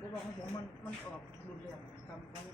เพราะว่าของผมมันมันออกรุนแรงทำทั้ง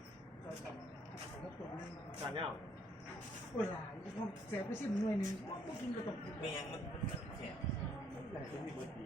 ซอยต่ำของผมมันการเนี่ยเวลาผมแสบไปสิบหน่วยหนึ่งก็กินก็ต้องกินเมียมันแฉะแต่ที่มีเบอร์ดี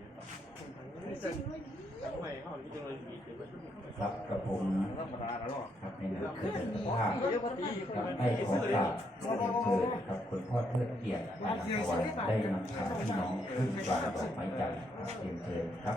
สิบหน่วยทำไมเขาที่จะเลยมีเดี๋ยวมันครับกับผมธรรมดาแล้วเนาะครับในนามผู้เป็นภาพครับได้ขอกราบเรียนเชิญครับคุณพ่อเทิดเกียรติมาลังถวายได้นำพาพี่น้องขึ้นวางดอกไม้จันทร์ครับเรียนเชิญครับ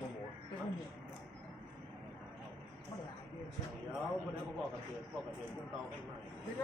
ของผมมันหลายเดือน เดี๋ยวคนนี้เขาบอกกับเตือนบอกกับเตือนพวกเราให้มา เดี๋ย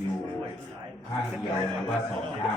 อยู่ข้างเดียวหรือว่าสองข้าง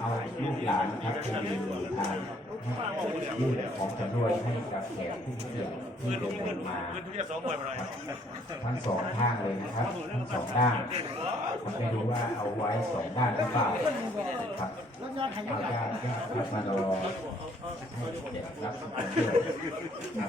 เอาลูกหลานครับไปยืนอยู่ทางยื่นของชำด้วยให้กับแขกผู้เกียรติที่เดินมาเพื่อนทุกอย่างสองหน่วยมาทั้งสองข้างเลยนะครับทั้งสองด้านผมไม่รู้ว่าเอาไว้สองด้านหรือเปล่าครับอดหายเอาญาติญาติครับมารอให้เด็กรับผลด้วยครับ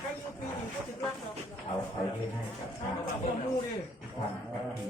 ใครอยู่ปีนี้ก็ถึงรักเราเอาเอายื่นให้กับทางต้องดูดิทางกับที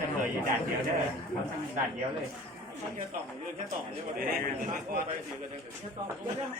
จะเหนื่อยอยู่ด่านเดียวได้อด่านเดียวเลยแค่ต่อเรื่องแค่ต่อเนี่ยประเด็นไปสี่กันเลยจะต้องเดี๋ยว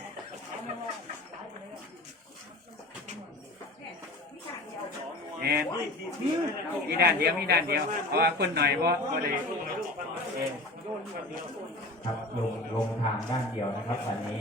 เอาไม่ว่าหลายไปเลย แอนมีด่านเดียวมีด่านเดียวเพราะว่าคนหน่อยบ่บ่ได้เออครับลงลงทางด้านเดียวนะครับวันนี้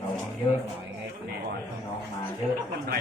เราเยอะหน่อยไงแน่พี่น้องมาเยอะ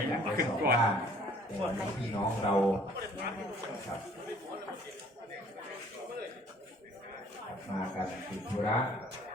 อยากจะสองด้านแต่วันพี่น้องเราครับ มากันติดธุระ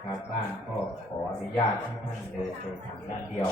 ครับบ้านก็ขออนุญาตให้ท่านเดินไปทางด้านเดียว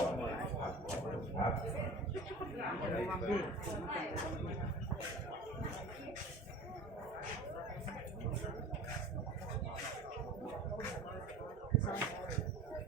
ครับขอบคุณครับ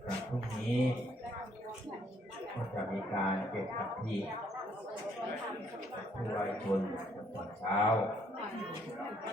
ครับพรุ่งนี้ก็จะมีการเก็บอัฐิ ผู้วายชนตอนเช้า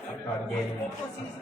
แล้วตอนเย็น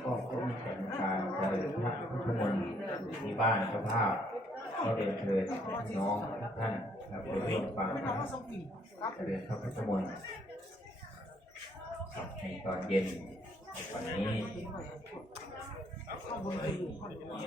ก็ก็มีแข่งการเจริญพระพุทธมนต์ที่บ้านเจ้าภาพ ก็เป็นเชิญน้องทุกท่านครับไปร่วมฟังไม่พระทำว่าสองปีครับเจริญพระพุทธมนต์ในตอนเย็นวันนี้ ข้าวบนตีข้าวบน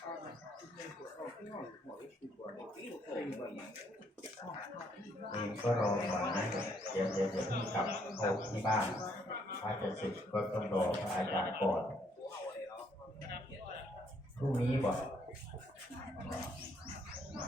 ชอบ เองก็รอก่อนนะเดี๋ยวเดี๋ยวเดี๋ยวพี่กลับเข้าที่บ้านถ้าจะสึกก็ต้องรอพระอาจารย์ก่อนพรุ่งนี้บอก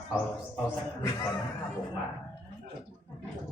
เอาเอาสักคืนก่อนนะผมมา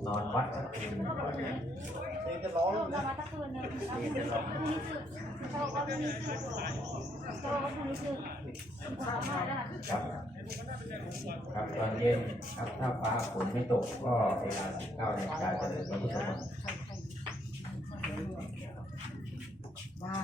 นอนวัดสักคืนก่อนนะจะร้องเรามาตะคืนนึงแล้วพรุ่งนี้คือโชว์ก็พรุ่งนี้คือโชว์ก็พรุ่งนี้คือสามารถนะคะครับครับตอนเย็นครับถ้าฟ้าฝนไม่ตกก็เวลา19นาฬิกาจะเดินพระพุทธมนต์บ้า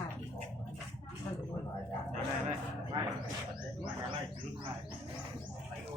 พระอาจารย์ไม่ไม่ไม่เออไปที่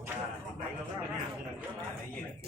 เดิมที่เกิ ด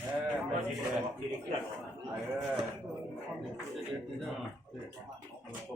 เออ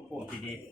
พูดดีๆ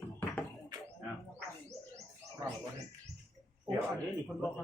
เดี๋ยวอันนี้มีคนบอกเขา